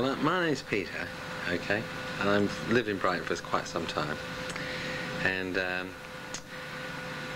Well, uh, my name's Peter, okay, and I've lived in Brighton for quite some time. And um,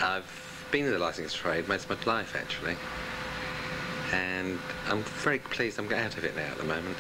I've been in the licensing trade most of my life, actually. And I'm very pleased I'm getting out of it now at the moment.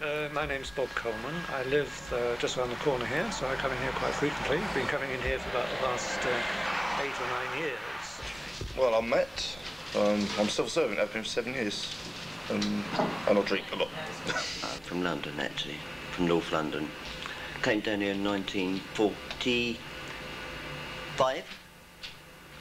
Uh, my name's Bob Coleman. I live uh, just around the corner here, so I come in here quite frequently. I've been coming in here for about the last uh, eight or nine years. Well, I'm Matt. Um, I'm civil-servant. I've been for seven years. Um, and I drink a lot. from London, actually, from North London. Came down here in 1945.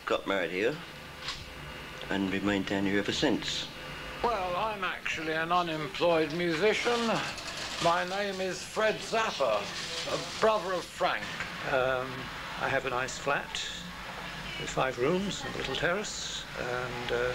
Got married here and remained down here ever since. Well, I'm actually an unemployed musician. My name is Fred Zappa, a brother of Frank. Um, I have a nice flat with five rooms and a little terrace, and uh,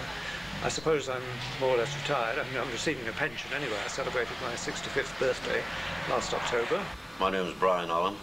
I suppose I'm more or less retired. I mean, I'm receiving a pension anyway. I celebrated my 65th birthday last October. My name is Brian Allen.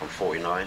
I'm 49.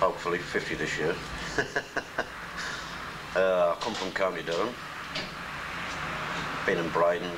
Hopefully 50 this year. uh, I come from County Durham. Been in Brighton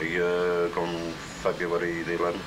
a year on February the 11th.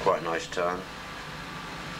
Quite a nice town.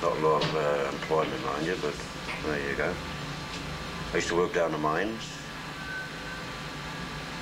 Not a lot of uh, employment, mind you, but there you go. I used to work down the mines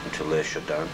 until they shut down.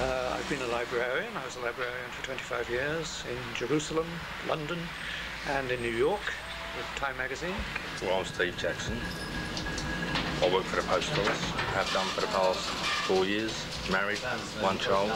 Uh, I've been a librarian. I was a librarian for 25 years in Jerusalem, London, and in New York with Time magazine. Well, I'm Steve Jackson. I work for the Post Office. Have done for the past four years. Married, one child,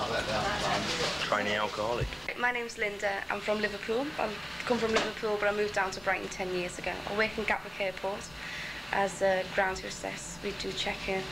training alcoholic. My name's Linda. I'm from Liverpool. I come from Liverpool, but I moved down to Brighton 10 years ago. I work in Gatwick Airport as a ground hostess. We do check-in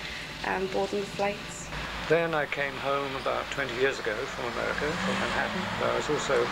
and boarding the flights. Then I came home about 20 years ago from America, from Manhattan, where I was also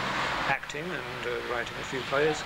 acting and uh, writing a few plays,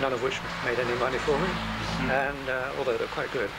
none of which made any money for me, and uh, although they're quite good.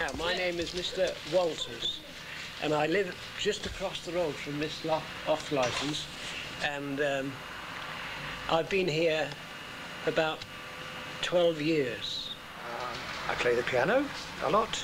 Now, my name is Mr. Walters, and I live just across the road from Miss Lo- Off License, and um, I've been here about 12 years. I play the piano a lot,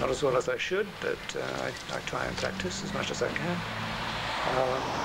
not as well as I should, but uh, I, I try and practice as much as I can. Um,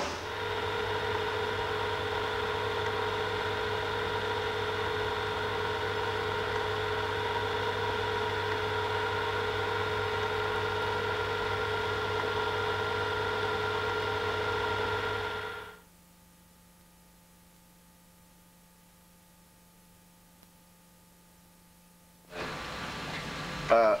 About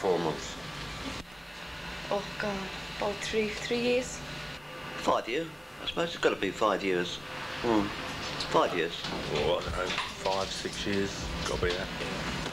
four months. Oh God, about three, three years. Five years? I suppose it's got to be five years. Hmm. Five years. Well, I don't know, five, six years. Got to be that.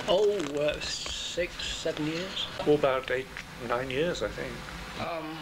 Oh, uh, six, seven years. or about eight, nine years, I think. Um,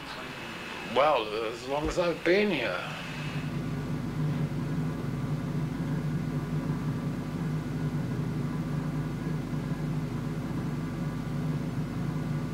well, as long as I've been here.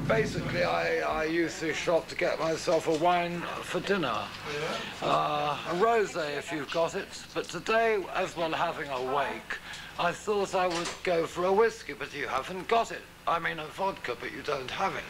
Basically, I, I use this shop to get myself a wine for dinner. Uh, a rosé if you've got it. But today, as well having a wake, I thought I would go for a whiskey, but you haven't got it. I mean a vodka, but you don't have it.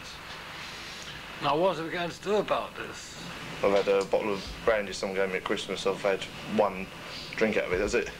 Now, what are we going to do about this? I've had a bottle of brandy someone gave me at Christmas. I've had one drink out of it, that's it.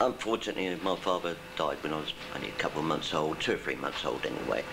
Unfortunately, my father died when I was only a couple of months old, two or three months old anyway.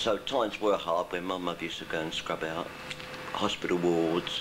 So times were hard when my mother used to go and scrub out hospital wards.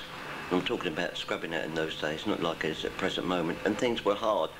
And I'm talking about scrubbing out in those days, not like it is at the present moment. And things were hard.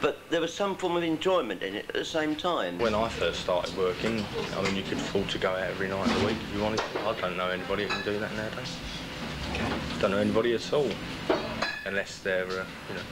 But there was some form of enjoyment in it at the same time. When I first started working, I mean, you could afford to go out every night of the week if you wanted. I don't know anybody who can do that nowadays. Don't know anybody at all, unless they're, uh, you know,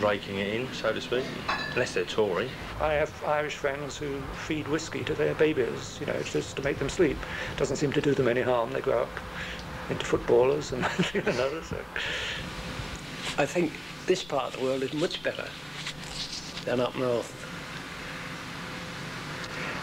raking it in, so to speak. Unless they're Tory. I have Irish friends who feed whiskey to their babies, you know, just to make them sleep. It Doesn't seem to do them any harm. They grow up into footballers and you know, so. I think this part of the world is much better than up north.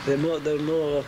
They're more, they're more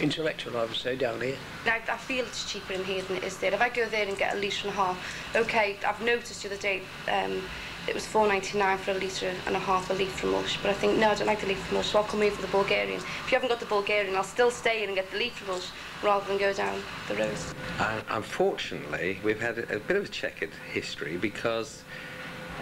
intellectual, I would say, down here. Now, I feel it's cheaper in here than it is there. If I go there and get a litre and a half, okay, I've noticed the other day um, it was 4.99 for a litre and a half a Liebfraumilch, but I think, no, I don't like the Liebfraumilch, so I'll come here for the Bulgarian. If you haven't got the Bulgarian, I'll still stay in and get the Liebfraumilch rather than go down the road. Uh, unfortunately, we've had a, a bit of a checkered history because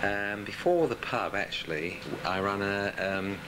um, before the pub, actually, I ran a. Um,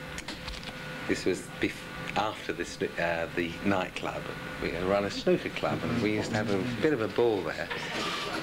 this was bef- after this, uh, the nightclub. We ran a snooker club, and we used to have a bit of a ball there.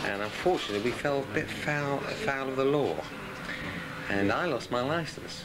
And unfortunately, we fell a bit foul, foul of the law, and I lost my license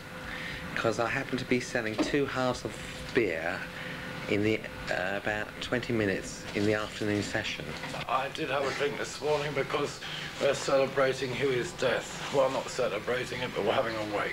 because I happened to be selling two halves of beer in the uh, about 20 minutes in the afternoon session. I did have a drink this morning because we're celebrating Huey's death. Well, not celebrating it, but we're having a wake.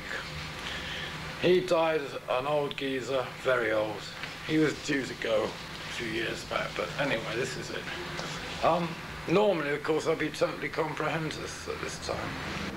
He died an old geezer, very old. He was due to go a few years back, but anyway, this is it. Um, normally, of course, I'd be totally comprehensive at this time.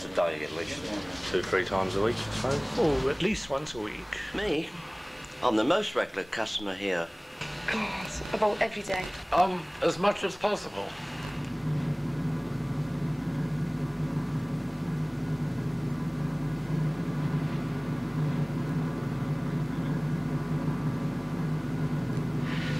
Nearly once a day at least. Two, three times a week, I suppose. Oh, at least once a week. Me? I'm the most regular customer here. God, about every day. Um, as much as possible.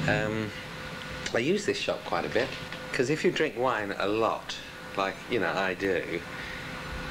Um, I use this shop quite a bit because if you drink wine a lot, like you know I do,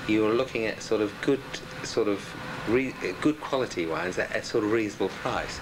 you're looking at sort of good, sort of re- good quality wines at a sort of reasonable price.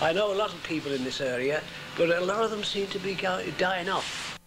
I know a lot of people in this area, but a lot of them seem to be go- dying off.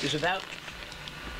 There's about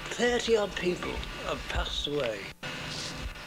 30 odd people have passed away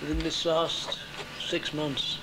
within this last six months.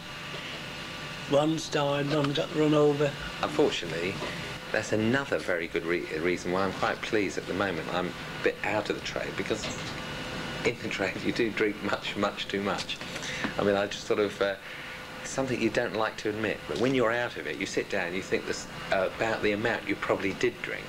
One's died, one got run over. Unfortunately, that's another very good re- reason why I'm quite pleased at the moment. I'm a bit out of the trade because in the trade you do drink much, much too much. I mean, I just sort of. Uh, something you don't like to admit, but when you're out of it, you sit down, you think this, uh, about the amount you probably did drink,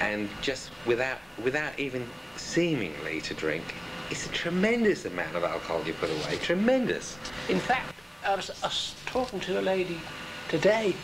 and just without without even seemingly to drink, it's a tremendous amount of alcohol you put away. Tremendous. In fact, I was, I was talking to a lady today.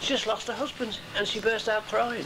She just lost her husband and she burst out crying.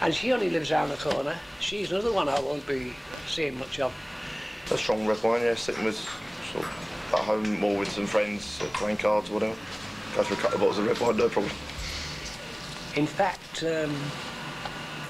And she only lives round the corner. She's another one I won't be seeing much of. A strong red wine, yeah, sitting with sort of at home more with some friends, uh, playing cards or whatever. Go through a couple of bottles of red wine, no problem. In fact, um,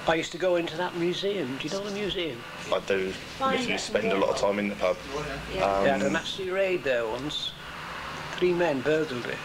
I used to go into that museum. Do you know the museum? I do literally spend a lot of time in the pub. Yeah. they had a Um, nasty raid there once. Three men burgled it.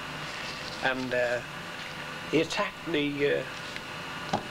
And uh, he attacked the, uh,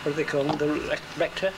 what do they call him, the rec- rector?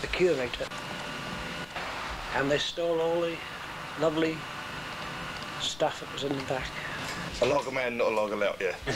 The curator. And they stole all the lovely stuff that was in the back. a lager man, not a lager lout, yeah.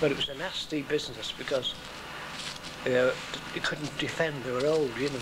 But it was a nasty business because uh, they couldn't defend, they were old, you know.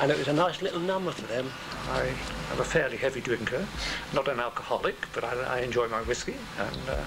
And it was a nice little number for them. I am a fairly heavy drinker, not an alcoholic, but I, I enjoy my whiskey and uh,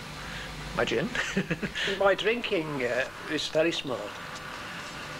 my gin. My drinking uh, is very small.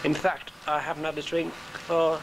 In fact, I haven't had a drink for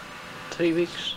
three weeks.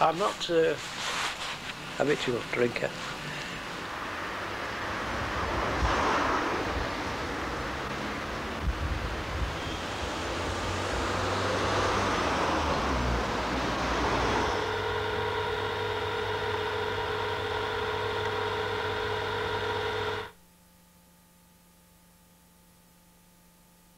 I'm not a habitual drinker.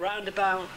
Round about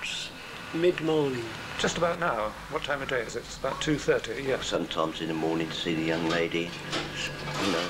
mid-morning. Just about now. What time of day is it? It's about 2.30, yes. Sometimes in the morning to see the young lady, you know,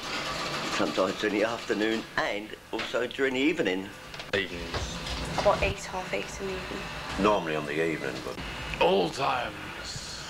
sometimes in the afternoon and also during the evening. Evenings. About eight, half eight in the evening. Normally on the evening, but All times.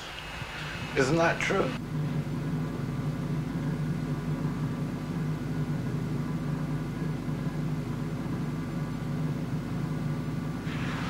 Isn't that true?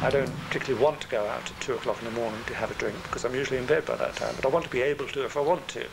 I don't particularly want to go out at two o'clock in the morning to have a drink because I'm usually in bed by that time, but I want to be able to if I want to.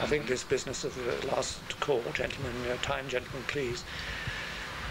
I think this business of the last call, gentlemen, you know, time, gentlemen, please,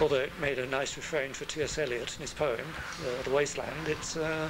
although it made a nice refrain for T.S. Eliot in his poem, uh, The Wasteland, it's, uh,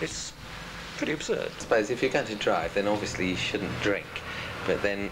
it's pretty absurd. I suppose if you're going to drive, then obviously you shouldn't drink. But then,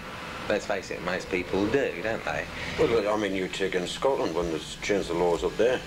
let's face it, most people do, don't they? Well, I mean, you take in Scotland when they change the laws up there.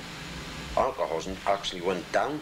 Alcohol actually went down.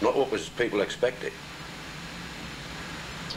Not what was people expected.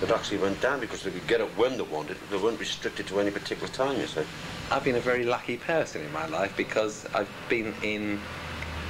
It actually went down because they could get it when they wanted. They weren't restricted to any particular time, you see. I've been a very lucky person in my life because I've been in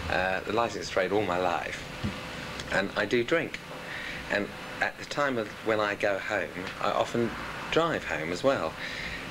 uh, the license trade all my life, and I do drink. And at the time of when I go home, I often drive home as well,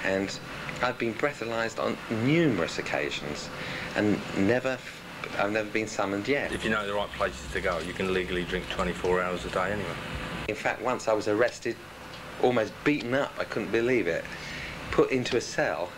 and I've been breathalyzed on numerous occasions, and never, I've never been summoned yet. If you know the right places to go, you can legally drink 24 hours a day anyway. In fact, once I was arrested, almost beaten up, I couldn't believe it, put into a cell,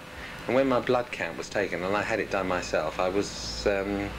and when my blood count was taken, and I had it done myself, I was um,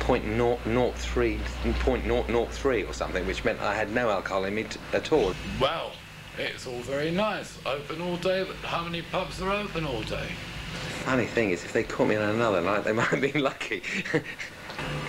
0.003, 0.003 or something, which meant I had no alcohol in me t- at all. Well, it's all very nice. Open all day, but how many pubs are open all day? Funny thing is, if they caught me on another night, they might have been lucky.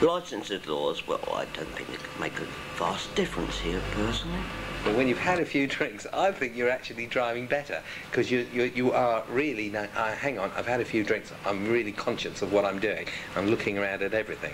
Licensing laws, well, I don't think could make a vast difference here, personally. But when you've had a few drinks, I think you're actually driving better because you, you you are really now. Uh, hang on, I've had a few drinks. I'm really conscious of what I'm doing. I'm looking around at everything.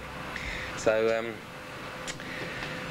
So um,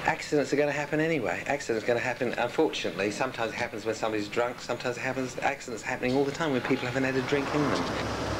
accidents are going to happen anyway. Accidents are going to happen. Unfortunately, sometimes it happens when somebody's drunk. Sometimes it happens. Accidents happening all the time when people haven't had a drink in them.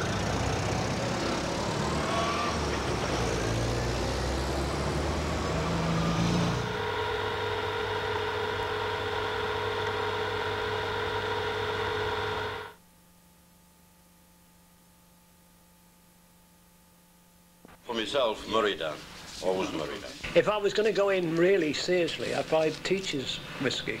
For myself, Murray down. Always Murray. If I was going to go in really seriously, I'd buy teacher's whiskey.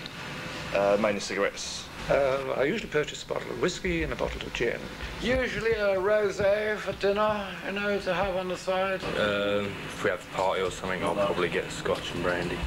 Uh, mainly cigarettes. Uh, I usually purchase a bottle of whiskey and a bottle of gin. Usually a rosé for dinner, you know, to have on the side. Um, if we have a party or something, I'll probably get a scotch and brandy.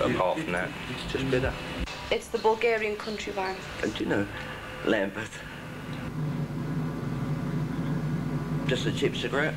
Apart from that, it's just bitter. It's the Bulgarian country wine. And you know, Lambeth. Just a cheap cigarette.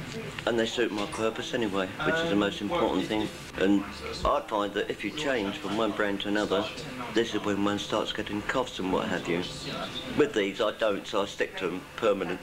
And they suit my purpose anyway, which is the most important thing. And I find that if you change from one brand to another, this is when one starts getting coughs and what have you. With these, I don't, so I stick to them permanent.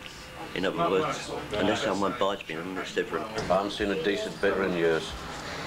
In other words, unless someone buys me them, it's different. I haven't seen a decent bitter in years.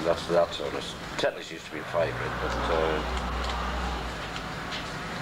That's that's honest. Tetley's used to be a favourite, but uh,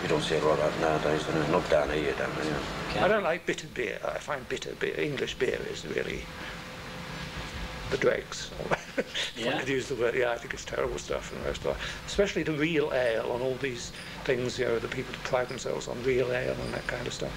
you don't see a lot of that nowadays. And not down here, down there. I don't like bitter beer. I find bitter beer, English beer is really the dregs. if I Yeah. could use the word, yeah, I think it's terrible stuff and the rest of it. Especially the real ale and all these things, you know, the people that pride themselves on real ale and that kind of stuff.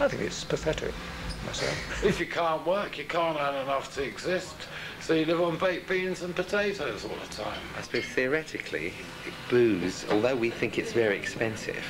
I think it's pathetic myself. If you can't work, you can't earn enough to exist. So you live on baked beans and potatoes all the time. I suppose theoretically, booze, although we think it's very expensive,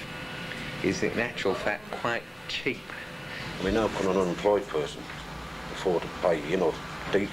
is in actual fact quite cheap. I mean, how can an unemployed person afford to pay, you know, de-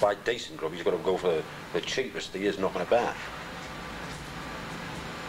buy decent grub? He's got to go for the, the cheapest there is knocking about.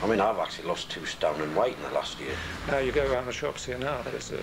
I mean, I've actually lost two stone in weight in the last year. Now you go around the shops here now, there's a,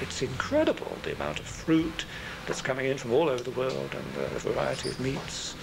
it's incredible the amount of fruit that's coming in from all over the world and uh, the variety of meats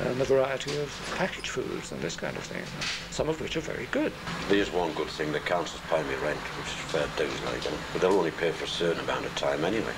and the variety of packaged foods and this kind of thing, some of which are very good. There's one good thing, the council's paying me rent, which is fair dues, like, but they'll only pay for a certain amount of time anyway.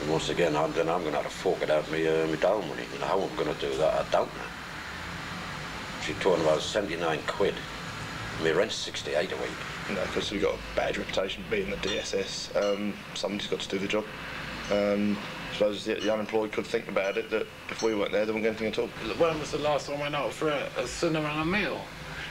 And once again, I'm, then I'm going to have to fork it out my, uh, my down money. And how I'm going to do that, I don't know. She's talking about 79 quid. My rent's 68 a week. You know, because we've got a bad reputation for being the DSS. Um, somebody's got to do the job. Um, I suppose the, the unemployed could think about it that if we weren't there, they wouldn't get anything at all. When was the last time I went out for a, a cinema and a meal?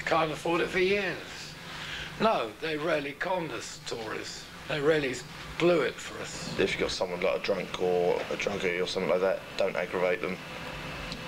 Can't afford it for years. No, they really conned us, Tories. They really blew it for us. If you've got someone like a drunk or a druggie or something like that, don't aggravate them.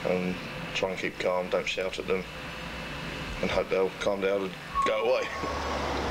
Um, try and keep calm, don't shout at them, and hope they'll calm down and go away.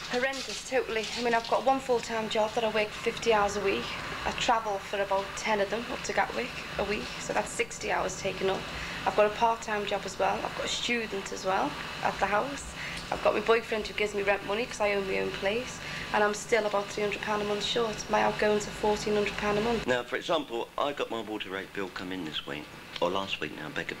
Horrendous, totally. I mean, I've got one full-time job that I work 50 hours a week. I travel for about 10 of them up to Gatwick a week, so that's 60 hours taken up. I've got a part-time job as well. I've got a student as well at the house. I've got my boyfriend who gives me rent money because I own my own place, and I'm still about £300 a month short. My outgoings are £1,400 a month. Now, for example, I got my water rate bill come in this week, or last week now, beg your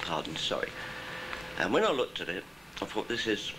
pardon, sorry. And when I looked at it, I thought this is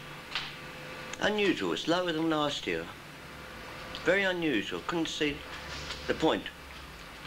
unusual. It's lower than last year. Very unusual. Couldn't see the point.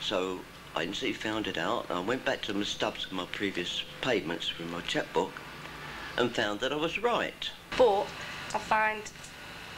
So I instantly found it out. I went back to the stubs of my previous payments from my checkbook and found that I was right. But I find,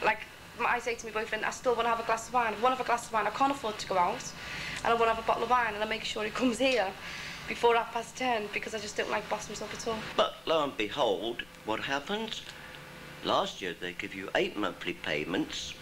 like, I say to my boyfriend, I still want to have a glass of wine. If I want to have a glass of wine, I can't afford to go out. And I want to have a bottle of wine, and I make sure he comes here before half past ten because I just don't like bossing myself at all. But lo and behold, what happens? Last year they give you eight monthly payments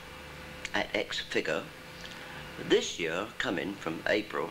at X figure. This year, coming from April,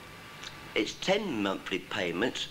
it's 10 monthly payments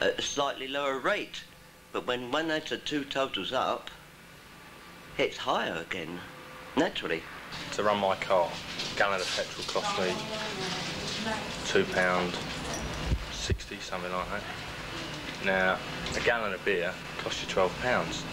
at a slightly lower rate. But when one adds the two totals up, it's higher again, naturally. To run my car, a gallon of petrol cost me two pound sixty, something like that. Now, a gallon of beer costs you twelve pounds,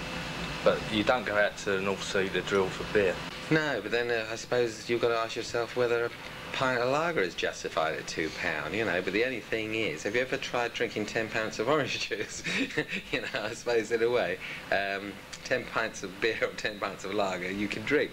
but you don't go out to the North Sea to drill for beer. No, but then uh, I suppose you've got to ask yourself whether a pint of lager is justified at two pound, you know. But the only thing is, have you ever tried drinking ten pints of orange juice? you know, I suppose in a way, um, ten pints of beer or ten pints of lager you can drink.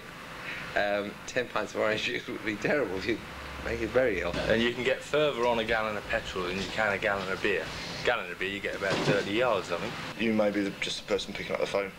Um, ten pints of orange juice would be terrible. You make you very ill. And you can get further on a gallon of petrol than you can a gallon of beer. A gallon of beer, you get about 30 yards, I think. You may be the, just the person picking up the phone.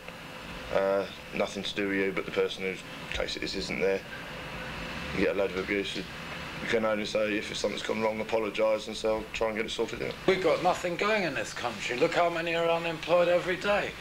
Uh, nothing to do with you, but the person whose case it is isn't there. You get a load of abuse. You can only say if something's gone wrong, apologise and say, I'll try and get it sorted out. We've got nothing going in this country. Look how many are unemployed every day.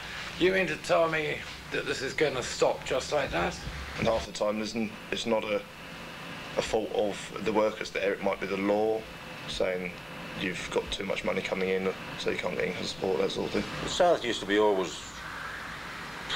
You mean to tell me that this is going to stop just like that? And half the time, it's not a, a fault of the workers there. It might be the law saying you've got too much money coming in, so you can't get income support, that sort of thing. The south used to be always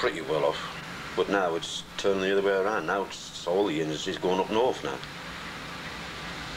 pretty well off, but now it's turning the other way around. Now it's all the industry's going up north now.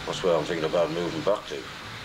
That's where I'm thinking about moving back to.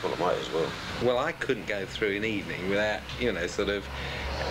Well, I might as well. Well, I couldn't go through an evening without, you know, sort of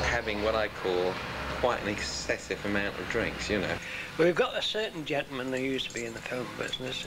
having what I call quite an excessive amount of drinks, you know. We've got a certain gentleman who used to be in the film business.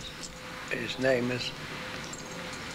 His name is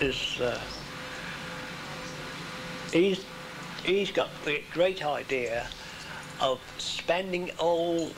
is uh, he's he's got the great idea of spending all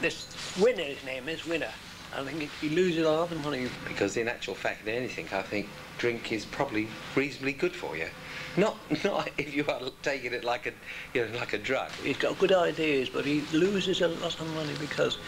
this winner. His name is winner. I think if he loses a lot of money. Because in actual fact, in anything, I think drink is probably reasonably good for you. Not, not if you are taking it like a, you know, like a drug. He's got good ideas, but he loses a lot of money because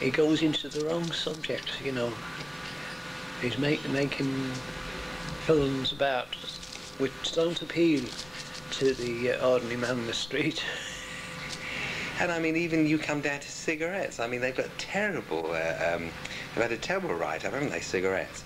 he goes into the wrong subject. You know, he's make, making films about which don't appeal to the uh, ordinary man in the street. And I mean, even you come down to cigarettes. I mean, they've got terrible, uh, um, they've had a terrible write-up, haven't they, cigarettes?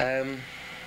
Um,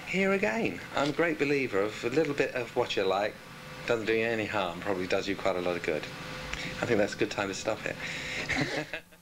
here again, I'm a great believer of a little bit of what you like. Doesn't do you any harm, probably does you quite a lot of good. I think that's a good time to stop it.